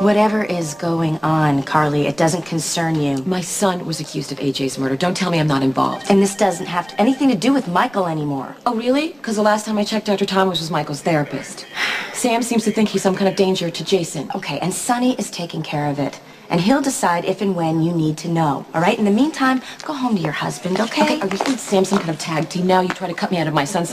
Whatever is going on, Carly, it doesn't concern you. My son was accused of AJ's murder. Don't tell me I'm not involved. And this doesn't have to, anything to do with Michael anymore. Oh, really? Because the last time I checked, Dr. Thomas was Michael's therapist. Sam seems to think he's some kind of danger to Jason. Okay, and Sonny is taking care of it. And he'll decide if and when you need to know. All right? In the meantime, go home to your husband, okay? Okay, are you and Sam some kind of tag team now? You try to cut me out of my son's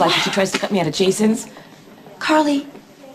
life, and she tries to cut me out of Jason's? Carly,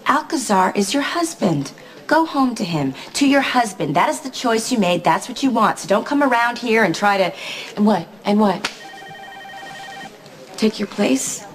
Alcazar is your husband. Go home to him, to your husband. That is the choice you made. That's what you want. So don't come around here and try to... And what? And what? Take your place?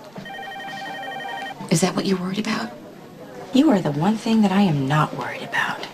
Is that what you're worried about? You are the one thing that I am not worried about.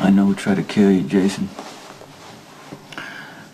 I know who tried to kill you, Jason.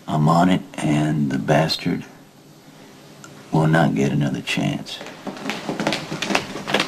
I'm on it, and the bastard will not get another chance.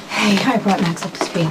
Hey, I brought Max up to speed.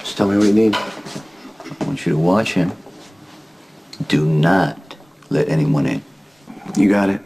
Just tell me what you need. I want you to watch him. Do not let anyone in. You got it.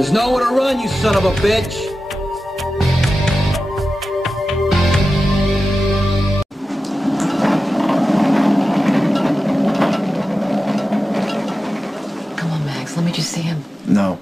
There's nowhere to run, you son of a bitch! Come on, Max. Let me just see him. No.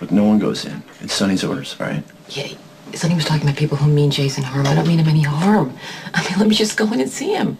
Look, no one goes in. It's Sonny's orders, all right? Yeah, Sonny was talking about people who mean Jason harm. I don't mean him any harm. I mean, let me just go in and see him.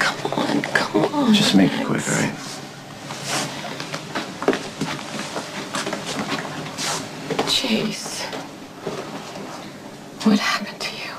Come on, come on. Just make it quick, all right? Jase. What happened to you?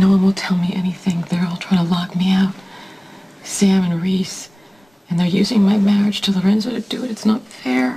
No one will tell me anything. They're all trying to lock me out. Sam and Reese. And they're using my marriage to Lorenzo to do it. It's not fair.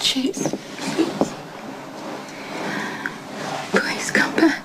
Jase, please. Please come back.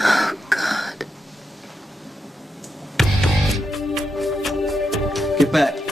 Oh, God. Get back.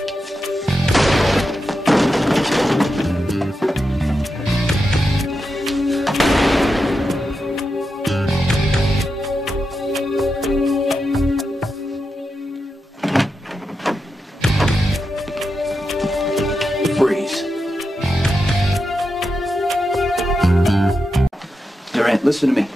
Durant, listen to me.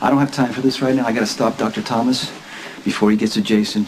I don't have time for this right now. I gotta stop Dr. Thomas before he gets to Jason.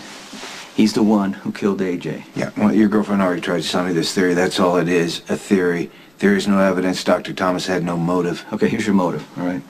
He's the one who killed AJ. Yeah, well, your girlfriend already tried to sell me this theory. That's all it is, a theory. There is no evidence. Dr. Thomas had no motive. Okay, here's your motive, all right?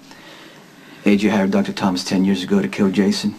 AJ hired Dr. Thomas 10 years ago to kill Jason.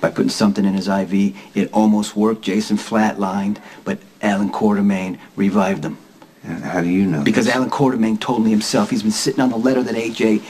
By putting something in his IV, it almost worked. Jason flatlined, but Alan Quartermaine revived him. And how do you know? Because this? Alan Quartermaine told me himself he's been sitting on the letter that AJ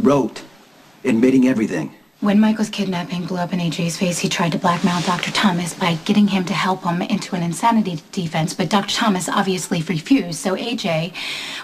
wrote, admitting everything. When Michael's kidnapping blew up in AJ's face, he tried to blackmail Dr. Thomas by getting him to help him into an insanity defense, but Dr. Thomas obviously refused, so AJ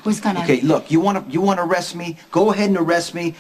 was gonna... Okay, look, you want to you want to arrest me? Go ahead and arrest me.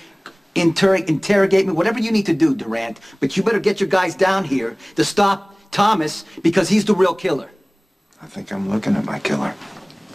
Inter- interrogate me, whatever you need to do, Durant. But you better get your guys down here to stop Thomas because he's the real killer. I think I'm looking at my killer.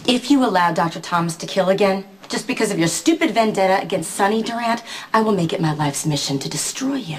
If you allow Dr. Thomas to kill again, just because of your stupid vendetta against Sonny Durant, I will make it my life's mission to destroy you.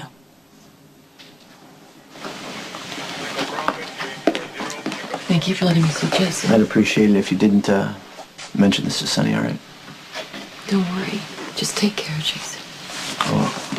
Thank you for letting me see Jason. I'd appreciate it if you didn't uh, mention this to Sonny, all right? Don't worry. Just take care, Jason.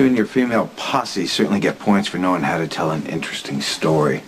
You and your female posse certainly get points for knowing how to tell an interesting story.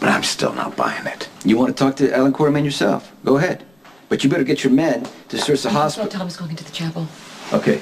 But I'm still not buying it. You want to talk to Alan Quartermaine yourself? Go ahead. But you better get your men to search the I saw hospital. Thomas going into the chapel. Okay.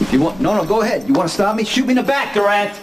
If you want, no, no, go ahead. You want to stop me? Shoot me in the back, Durant.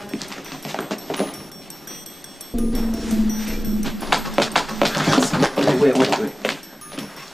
Wait, wait, wait, wait.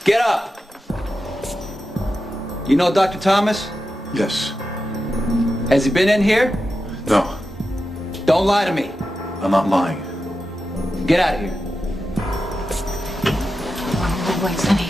Get up. You know Dr. Thomas? Yes. Has he been in here? No. Don't lie to me. I'm not lying. Get out of here. Oh, wait, Sonny.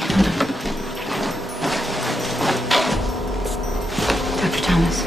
Dr. Thomas.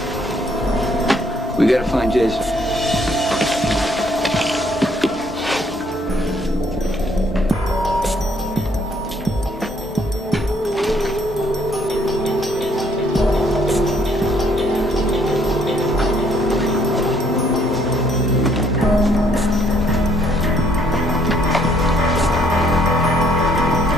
We gotta find Jason.